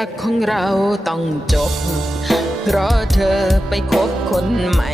รักของเราต้องจบ เพราะเธอไปคบคนใหม่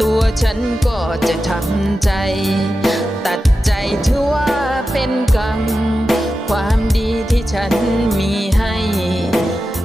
ตัวฉันก็จะทำใจ ตัดใจถือว่าเป็นกรรม ความดีที่ฉันมีให้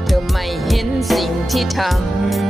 เธอไม่เห็นสิ่งที่ท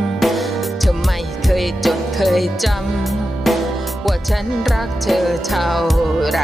ำ เธอไม่เคยจดเคยจำ ว่าฉันรักเธอเท่าไหร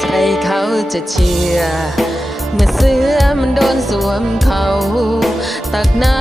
ใครเขาจะเชื่อ เมื่อเสือมันโดนสวมเขา ตักน้ำ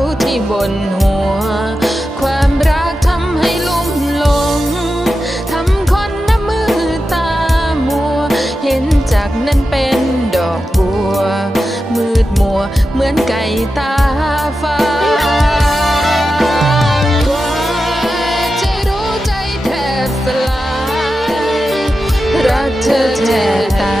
เธอแทบตา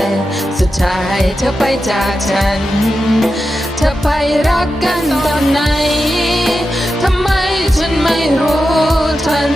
ย สุดท้ายเธอไปจากฉัน เธอไปรักกันตอนไหนทำไมฉันไม่รู้ทัน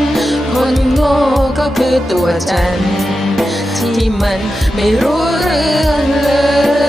คนโง่ก็คือตัวฉัน ที่มันไม่รู้เรื่องเลย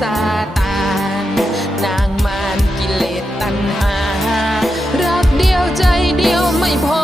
ซาตานนางมารกิเลสตัณหา รักเดียวใจเดียวไม่พอ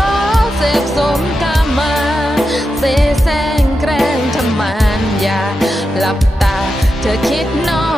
ล้อเสพสมกามา เสแสร้งแกล้งทำมานยาหลับตาเธอคิดนอก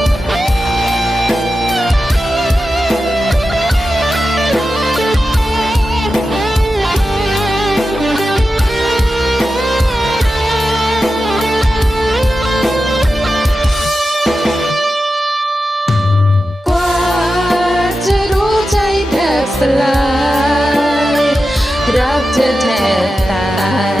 บตาย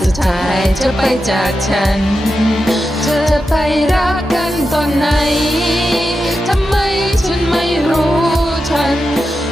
สุดท้ายเธอไปจากฉัน เธอไปรักกันตอนไหน ทำไมฉันไม่รู้ทัน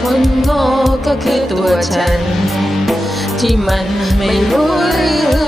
คนโง่ก็คือตัวฉัน ที่มันไม่รู้เรื่อง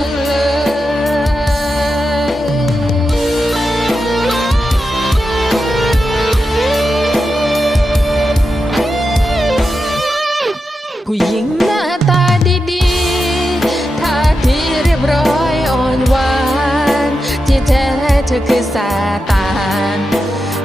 ธอคือซาตาน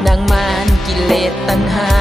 นางมารกิเลสตัณหา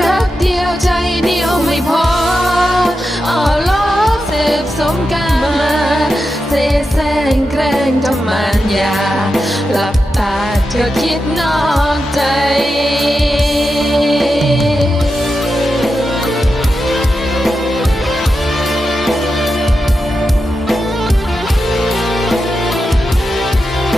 รักเดียวใจเดียวไม่พออ๋อล้อเสพสมกามาเส